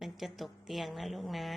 มันจะตกเตียงนะลูกนะ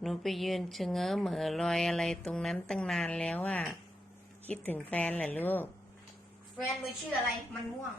หนูไปยืนชะเง้อเหม่อลอยอะไรตรงนั้นตั้งนานแล้วอะคิดถึงแฟนเหรอลูก แฟนมือชื่ออะไร มันม่วง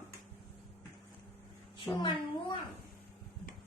ชื่อมันม่วง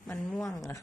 มันม่วงเหรอ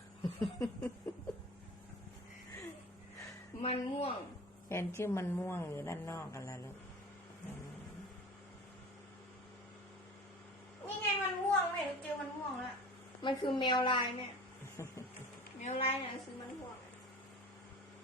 มันม่วง แฟนชื่อมันม่วงอยู่ด้านนอกกันแล้วลูกนี่ไงมันม่วงแม่หนูเจอมันม่วงแล้ว มันคือแมวลายแม่ แมวลายเนี่ยคือมันม่วง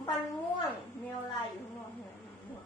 มันม่วงแมวลายอยู่ข้างนอกเห็นไหมมันม่วง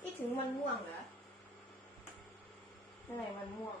คิดถึงมันม่วงเหรออะไรมันม่วง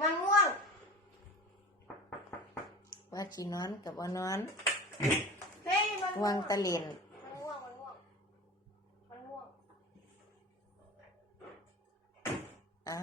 มันม่วง ว่าจีนอนกับว่านอนเฮ้ยมันม่ววางงตะเลียนมันม่วงมันม่วงมันม่วงอะ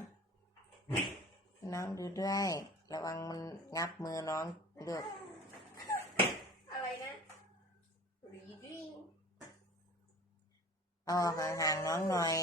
น้องดูด้วย ระวังมันงับมือน้องลูกอะไรนะ reading เอาห่างๆน้องหน่อย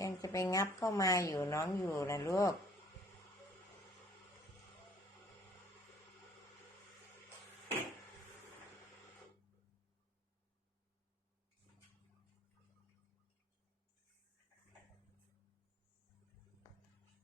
ยังจะไปงับเข้ามาอยู่น้องอยู่นะลูก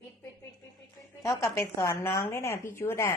ปิดปิดปิดปิดปิดปิดปิด เท่ากับไปสอนน้องได้นะพี่ชุดอะ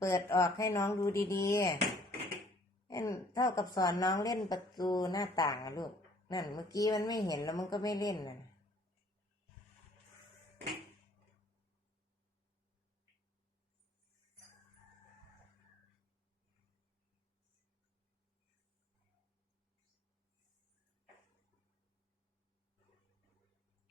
เปิดออกให้น้องดูดีๆนั่นเท่ากับสอนน้องเล่นประตูหน้าต่างอะลูก นั่น เมื่อกี้มันไม่เห็นแล้วมันก็ไม่เล่นนะ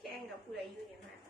แข่งกับผู้ใดอยู่เนี่ยนะ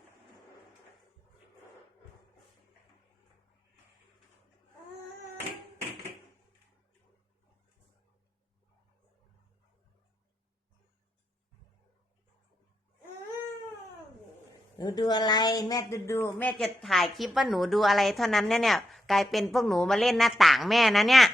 นูดูอะไรแม่จะดู แม่จะถ่ายคลิปว่าหนูดูอะไรเท่านั้นเนี่ยเนี่ยกลายเป็นพวกหนูมาเล่นหน้าต่างแม่นะเนี่ย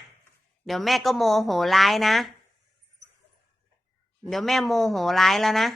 เดี๋ยวแม่ก็โมโหร้ายนะ เดี๋ยวแม่โมโหร้ายแล้วนะ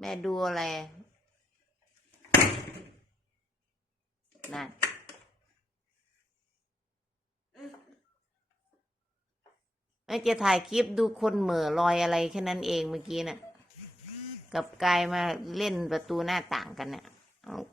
แม่ดูอะไรนั่นแม่จะถ่ายคลิปดูคนเหม่อลอยอะไรแค่นั้นเองเมื่อกี้น่ะ กับกายมาเล่นประตูหน้าต่างกันเนี่ย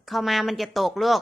เข้ามามันจะตกลูก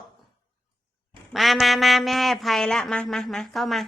มามามาไม่ให้อภัยละมามามาเข้ามา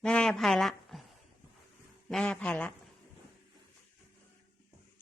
ไม่ให้อภัยละไม่ให้อภัยละ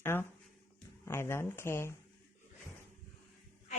เอา I don't care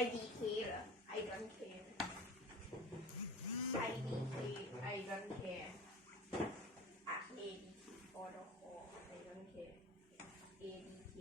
IDK เหรอ I don't care IDK I don't care อะ ADK พอดค I don't care ADK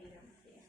I don't care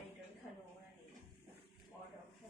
I don't know อะไรพอดค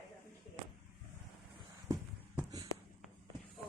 I don't care โอ้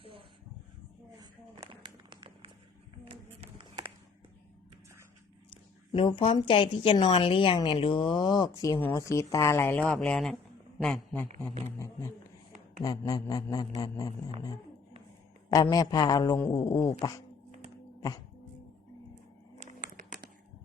โอ้โอ้โอ้ หนูพร้อมใจที่จะนอนหรือยังเนี่ยลูก สีหูสีตาหลายรอบแล้วนะนั่นนั่นนั่นนั่นนั่นนั่นนั่นนั่นนั่นนั่นนั่นนั่นนั่นนั่นป้าแม่พาเอาลงอูอู้ปะปะ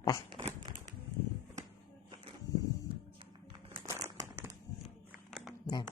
ปะนั่น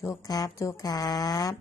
ทุกครับทุกครับ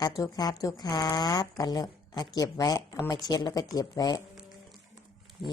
อะทุกครับทุกครับกันเลยอะเก็บไว้เอามาเช็ดแล้วก็เก็บไว้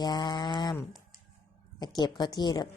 ยามมาเก็บเข้าที่แล้ว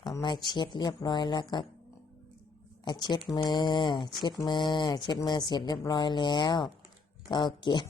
เอามาเช็ดเรียบร้อยแล้วก็อะเช็ดมือ เช็ดมือ เช็ดมือเสร็จเรียบร้อยแล้ว ก็เก็บ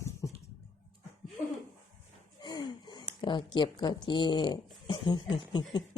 ก็เอาเก็บเข้าที่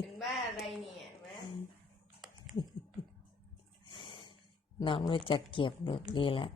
เป็นบ้าอะไรเนี่ย น้องรู้จักเก็บเลยดีแหละ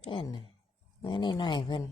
เพื่นื้อนี่หน่อยเพื่อน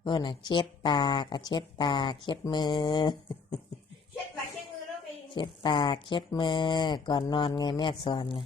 เพื่อนอะเช็ดปากอะเช็ดปากเช็ดมือเช็ดปากเช็ดมือแล้วไปเช็ดปากเช็ดมือก่อนนอนไงแม่สอนน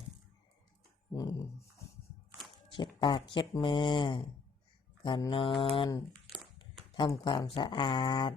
เช็ดปากเช็ดมือก่อนนอนำความสะอาด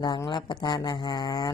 หลังรับประทานอาหาร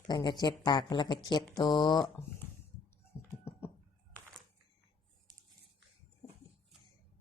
เพื่อนก็เช็ดปากแล้วก็เช็ดโต๊ะ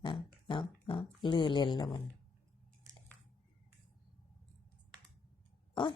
เอาเอาเอาลือเล่นแล้วมันโอ๊ย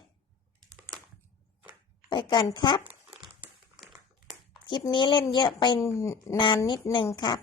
ไปกันครับ คลิปนี้เล่นเยอะไปนานนิดนึงครับ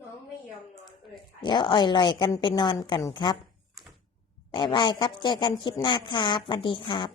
น้องไม่ยอมนอน แล้วอ่อยลอยกันไปนอนกันครับบ๊ายบายครับ เจอกันคลิปหน้าครับสวัสดีครับ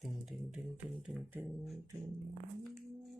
ตึงตึงตึงตึงตึงดึง